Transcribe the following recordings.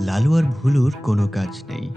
লালু আর ভুলুর কোনো কাজ নেই।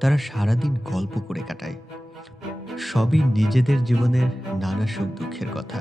তারা সারাদিন গল্প করে কাটায়। সবই নিজেদের জীবনের নানা সুখ দুঃখের কথা।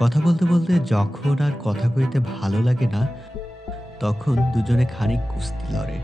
কথা বলতে বলতে যখন আর কথা কইতে ভালো লাগে না, তখন দুজনে খানিক কুস্তি লড়ে।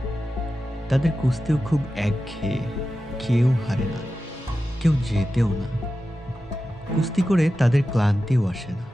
তাদের কুস্তিও খুব একঘেয়ে। কেউ হারে না। কেউ যেতেও না। কুস্তি করে তাদের ক্লান্তিও আসে না,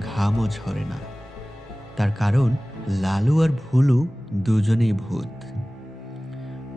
ঘামও ঝরে না। তার কারণ, লালু আর ভুলু দুজনেই ভূত।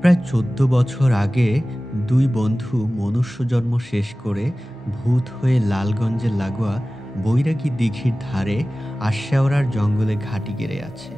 প্রায় চোদ্দ বছর আগে দুই বন্ধু মনুষ্য জন্ম শেষ করে ভূত হয়ে লালগঞ্জের লাগোয়া বৈরাগী দিঘির ধারে আশ্যাওড়ার জঙ্গলে ঘাঁটি গেড়ে আছে।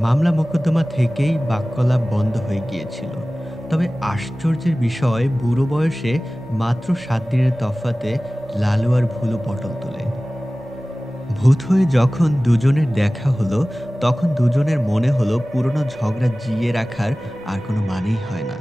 মামলা মোকদ্দমা থেকেই বাক্যলাপ বন্ধ হয়ে গিয়েছিল। তবে আশ্চর্যের বিষয়, বুড়ো বয়সে মাত্র সাত দিনের তফাতে লালু আর ভুলু পটল তোলে। ভূত হয়ে যখন দুজনের দেখা হলো, তখন দুজনের মনে হলো পুরনো ঝগড়া জিয়ে রাখার আর কোনো মানেই হয় না।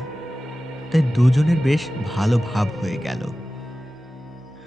তাই দুজনের বেশ ভালো ভাব হয়ে গেল।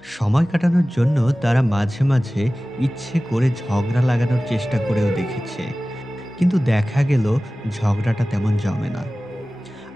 সময় কাটানোর জন্য তারা মাঝে মাঝে ইচ্ছে করে ঝগড়া লাগানোর চেষ্টা করেও দেখেছে। কিন্তু দেখা গেল, ঝগড়াটা তেমন জমে না।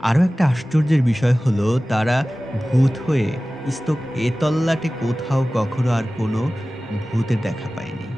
আরও একটা আশ্চর্যের বিষয় হলো, তারা ভূত হয়ে স্তক এতল্লাটে কোথাও কখনো আর কোনো ভূতের দেখা পায়নি।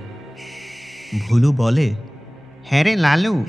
ভুলু বলে হ্যাঁ রে লালু,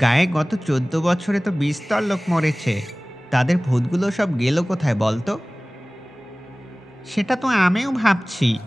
গায়ে গত চোদ্দ বছরে তো বিস্তর লোক মরেছে। তাদের ভূতগুলো সব গেল কোথায় বলতো সেটা তো আমিও ভাবছি।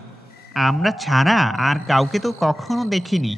আমরা ছাড়া আর কাউকে তো কখনো দেখিনি।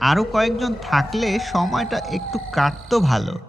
আরও কয়েকজন থাকলে সময়টা একটু কাটতো ভালো।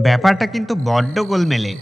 ব্যাপারটা কিন্তু বড্ড গোলমেলে।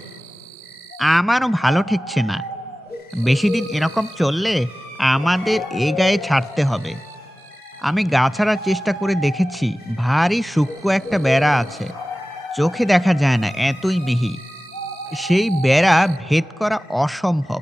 আমারও ভালো ঠেকছে না। বেশি দিন এরকম চললে আমাদের এ গায়ে ছাড়তে হবে। আমি গা ছাড়ার চেষ্টা করে দেখেছি, ভারী সূক্ষ্ম একটা বেড়া আছে। চোখে দেখা যায় না, এতই মিহি। সেই বেড়া ভেদ করা অসম্ভব।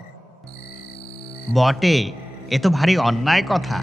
বটে, এ তো ভারী অন্যায় কথা।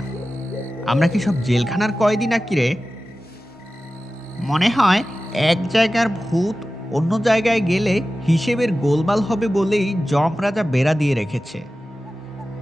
আমরা কি সব জেলখানার কয়দিন না কিরে মনে হয় এক জায়গার ভূত অন্য জায়গায় গেলে হিসেবের গোলমাল হবে বলেই যমরাজা বেড়া দিয়ে রেখেছে।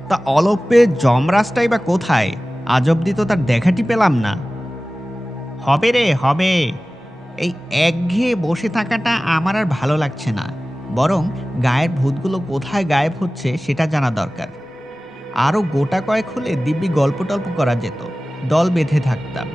তা অলপে যমরাজটাই বা কোথায়? আজ অব্দি তো তার দেখাটি পেলাম না। হবে রে, হবে। এই একঘেয়ে বসে থাকাটা আমার আর ভালো লাগছে না। বরং গায়ের ভূতগুলো কোথায় গায়েব হচ্ছে সেটা জানা দরকার। আরও গোটা কয়েক হলে দিব্যি গল্প টল্প করা যেত। দল বেঁধে থাকতাম।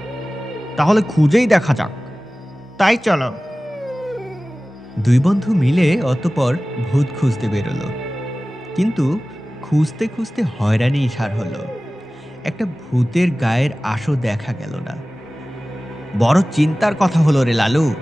তাহলে খুঁজেই দেখা যাক। তাই চলো। দুই বন্ধু মিলে অতপর ভূত খুঁজতে বেরোলো। কিন্তু খুঁজতে খুঁজতে হয়রানি সার হলো। একটা ভূতের গায়ের আশো দেখা গেল না। বড় চিন্তার কথা হলো রে লালু।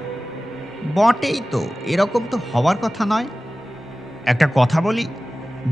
বটেই তো, এরকম তো হওয়ার কথা নয়। একটা কথা বলি,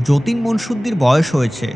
যতীন মনসুদ্দির বয়স হয়েছে।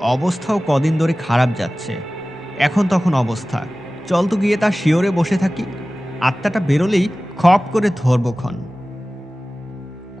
অবস্থাও কদিন ধরে খারাপ যাচ্ছে। এখন তখন অবস্থা। চল তো গিয়ে তার শিওরে বসে থাকি। আত্মাটা বেরোলেই খপ করে ধরবক্ষণ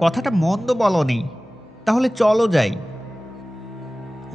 কথাটা মন্দ বলনি তাহলে চলো যাই।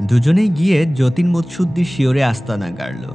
দুজনেই গিয়ে যতীন মৎসুদ্দির শিওরে আস্তানা গাড়ল।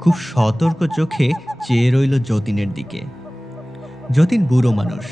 খুব সতর্ক চোখে চেয়ে রইল যতীনের দিকে। যতীন বুড়ো মানুষ,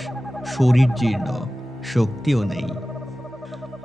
শরীর জীর্ণ, শক্তিও নেই।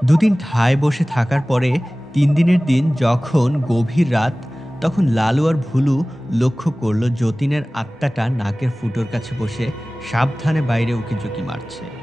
দুদিন ঠায় বসে থাকার পরে তিন দিনের দিন যখন গভীর রাত, তখন লালু আর ভুলু লক্ষ্য করল যতীনের আত্মাটা নাকের ফুটোর কাছে বসে সাবধানে বাইরে উকি ঝুঁকি মারছে।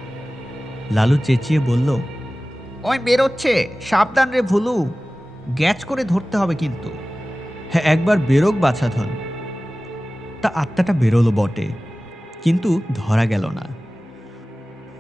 লালু চেঁচিয়ে বলল ওই বেরোচ্ছে সাবধান রে ভুলু। গ্যাচ করে ধরতে হবে কিন্তু। হ্যাঁ একবার বেরোক বাছাধন। তা আত্মাটা বেরোলো বটে কিন্তু ধরা গেল না।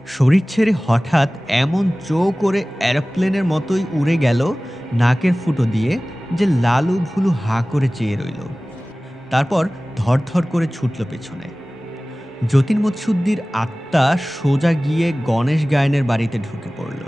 শরীর ছেড়ে হঠাৎ এমন চো করে অ্যারোপ্লেনের মতোই উড়ে গেল নাকের ফুটো দিয়ে যে লালু ভুলু হা করে চেয়ে রইল। তারপর ধরধর করে ছুটল পেছনে। যতীন মৎসুদ্দির আত্মা সোজা গিয়ে গণেশ গায়নের বাড়িতে ঢুকে পড়ল।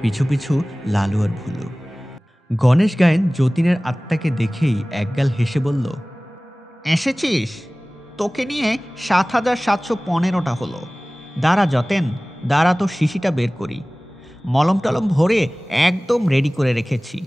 পিছু পিছু লালু আর ভুলু। গণেশ গায়ন যতীনের আত্মাকে দেখেই একগাল হেসে বলল, এসেছিস? তোকে নিয়ে সাত হাজার সাতশো পনেরোটা হলো। দাঁড়া যতেন, দাঁড়া তো শিশিটা বের করি। মলম টলম ভরে একদম রেডি করে রেখেছি।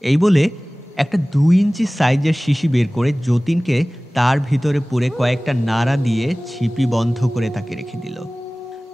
এই বলে একটা দুই ইঞ্চি সাইজের শিশি বের করে যতীনকে তার ভিতরে পুরে কয়েকটা নাড়া দিয়ে ছিপি বন্ধ করে তাকে রেখে দিল।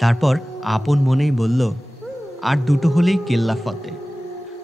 তারপর আপন মনেই বলল, আর দুটো হলেই কেল্লা ফতে।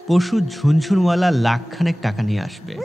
পশু ঝুনঝুনওয়ালা লাখখানেক টাকা নিয়ে আসবে।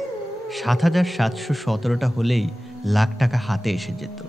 সাত হাজার সাতশো সতেরোটা হলেই লাখ টাকা হাতে এসে যেত।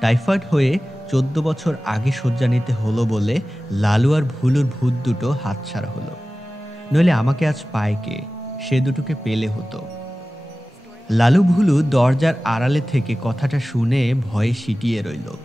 টাইফয়েড হয়ে চোদ্দ বছর আগে শয্যা নিতে হলো বলে লালু আর ভুলুর ভূত দুটো হাতছাড়া হলো। নইলে আমাকে আজ পায় কে? সে দুটোকে পেলে হতো। লালু ভুলু দরজার আড়ালে থেকে কথাটা শুনে ভয়ে সিটিয়ে রইল।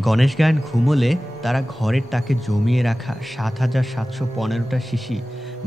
গণেশ গায়ন ঘুমোলে তারা ঘরের তাকে জমিয়ে রাখা সাত হাজার সাতশো পনেরোটা শিশি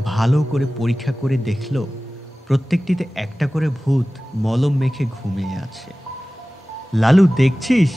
ভালো করে পরীক্ষা করে দেখল প্রত্যেকটিতে একটা করে ভূত মলম মেখে ঘুমিয়ে আছে। লালু দেখছিস?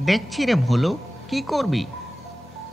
দেখছি রে ভুলু কি করবি?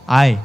আয়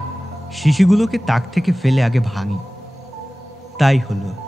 শিশিগুলোকে তাক থেকে ফেলে আগে ভাঙি। তাই হলো।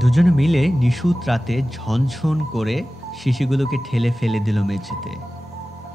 দুজনে মিলে নিশুত রাতে ঝনঝন করে শিশিগুলোকে ঠেলে ফেলে দিল মেঝেতে।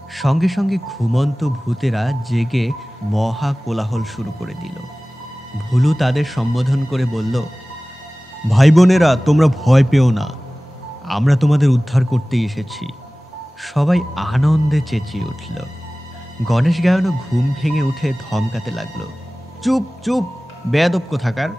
সঙ্গে সঙ্গে ঘুমন্ত ভূতেরা জেগে মহা কোলাহল শুরু করে দিল। ভুলু তাদের সম্বোধন করে বলল ভাই বোনেরা তোমরা ভয় পেও না। আমরা তোমাদের উদ্ধার করতেই এসেছি। সবাই আনন্দে চেঁচিয়ে উঠল। গণেশ গায়নও ঘুম ভেঙে উঠে ধমকাতে লাগল, চুপ চুপ, বেয়াদব কোথাকার?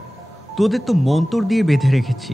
তোদের তো মন্তর দিয়ে বেঁধে রেখেছি।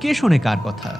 কে শোনে কার কথা?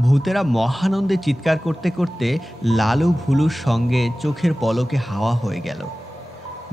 ভূতেরা মহানন্দে চিৎকার করতে করতে লালু ভুলুর সঙ্গে চোখের পলকে হাওয়া হয়ে গেল।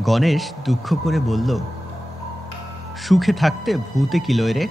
গণেশ দুঃখ করে বলল, সুখে থাকতে ভূতে কি রে?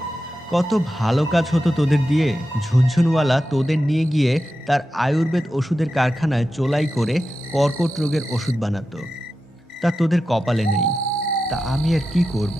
কত ভালো কাজ হতো তোদের দিয়ে ঝুনঝুনওয়ালা তোদের নিয়ে গিয়ে তার আয়ুর্বেদ ওষুধের কারখানায় চোলাই করে কর্কট রোগের ওষুধ বানাতো। তা তোদের কপালে নেই। তা আমি আর কি করব?